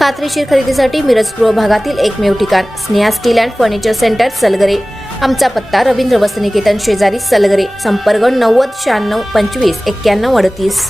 खात्रीशीर खरेदीसाठी मिरज पूर्व भागातील एकमेव ठिकाण Sneha steel and furniture centre Salgare. आमचा पत्ता रवींद्र वसनिकेतन शेजारी सलगरे संपर्क नव्वद शहाण्णव पंचवीस एक्क्याण्णव अडतीस.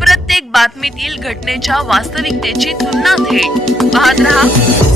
प्रत्येक बातमीतील घटनेच्या वास्तविकतेची तुलना थेट. पाहत रहा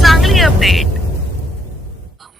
चांगली अपडेट.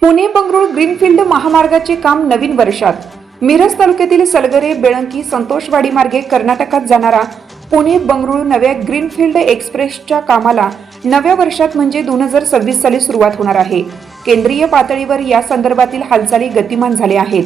पुणे बंगळूर ग्रीनफील्ड महामार्गाचे काम नवीन वर्षात. मिरज तालुक्यातील सलगरे बेळंकी संतोषवाडी मार्गे कर्नाटकात जाणारा पुणे बंगळुरू नव्या ग्रीनफील्ड एक्सप्रेसच्या कामाला नव्या वर्षात म्हणजे दोन हजार सव्वीस साली सुरुवात होणार आहे. केंद्रीय पातळीवर या संदर्भातील हालचाली गतिमान झाल्या आहेत.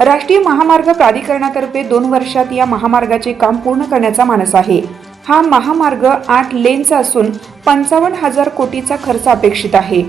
राष्ट्रीय महामार्ग प्राधिकरणातर्फे दोन वर्षात या महामार्गाचे काम पूर्ण करण्याचा मानस आहे. हा महामार्ग आठ लेनचा असून पंचावन्न हजार कोटीचा खर्च अपेक्षित आहे.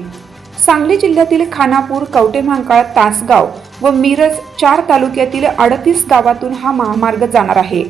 सांगली जिल्ह्यातील खानापूर कवटेमहांकाळ तासगाव व मिरज चार तालुक्यातील अडतीस गावातून हा महामार्ग जाणार आहे.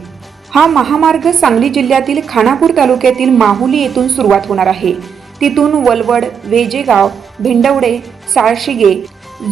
हा महामार्ग सांगली जिल्ह्यातील खानापूर तालुक्यातील माहुली येथून सुरुवात होणार आहे. तिथून वलवड वेजेगाव भिंडवडे साळशिगे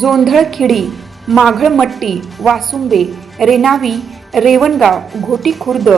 जोंधळखिडी माघळमट्टी वासुंबे रेनावी रेवणगाव घोटी खुर्द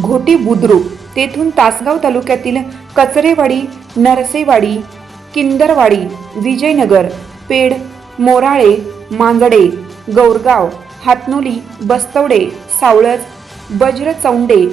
घोटी बुद्रुक तेथून तासगाव तालुक्यातील कचरेवाडी नरसेवाडी किंदरवाडी विजयनगर पेड मोराळे मांजडे गौरगाव हातनोली बस्तवडे सावळज बज्रचौंडे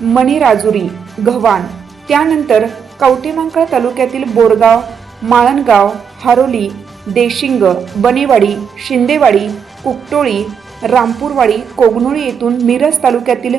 मणिराजुरी गव्हाण. त्यानंतर कवटेमांकळ तालुक्यातील बोरगाव माळणगाव हारोली देशिंग बनेवाडी शिंदेवाडी कुकटोळी रामपूरवाडी कोगनोळी येथून मिरज तालुक्यातील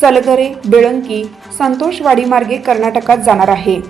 सलगरे बेळंकी संतोषवाडी मार्गे कर्नाटकात जाणार आहे.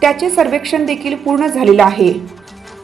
त्याचे सर्वेक्षण देखील पूर्ण झालेलं आहे.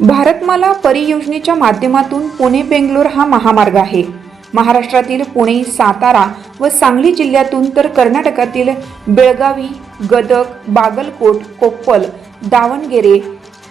भारतमाला परियोजनेच्या माध्यमातून पुणे बेंगलोर हा महामार्ग आहे. महाराष्ट्रातील पुणे सातारा व सांगली जिल्ह्यातून तर कर्नाटकातील बेळगावी गदक बागलकोट कोप्पल दावणगेरे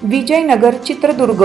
विजयनगर चित्रदुर्ग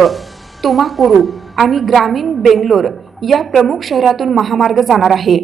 तुमाकुरू आणि ग्रामीण बेंगलोर या प्रमुख शहरातून महामार्ग जाणार आहे.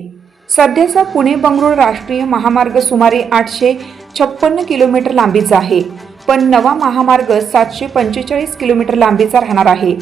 सध्याचा पुणे बंगळूर राष्ट्रीय महामार्ग सुमारे आठशे छप्पन्न किलोमीटर लांबीचा आहे पण नवा महामार्ग सातशे पंचेचाळीस किलोमीटर लांबीचा राहणार आहे.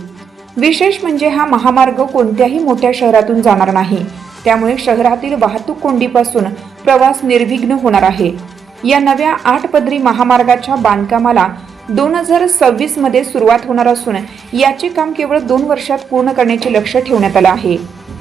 विशेष म्हणजे हा महामार्ग कोणत्याही मोठ्या शहरातून जाणार नाही. त्यामुळे शहरातील वाहतूक कोंडीपासून प्रवास निर्विघ्न होणार आहे. या नव्या आठ पदरी महामार्गाच्या बांधकामाला दोन हजार सव्वीसमध्ये सुरुवात होणार असून याचे काम केवळ दोन वर्षात पूर्ण करण्याचे लक्ष ठेवण्यात आलं आहे.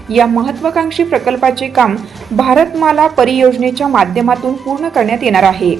या महत्वाकांक्षी प्रकल्पाचे काम भारतमाला परियोजनेच्या माध्यमातून पूर्ण करण्यात येणार आहे.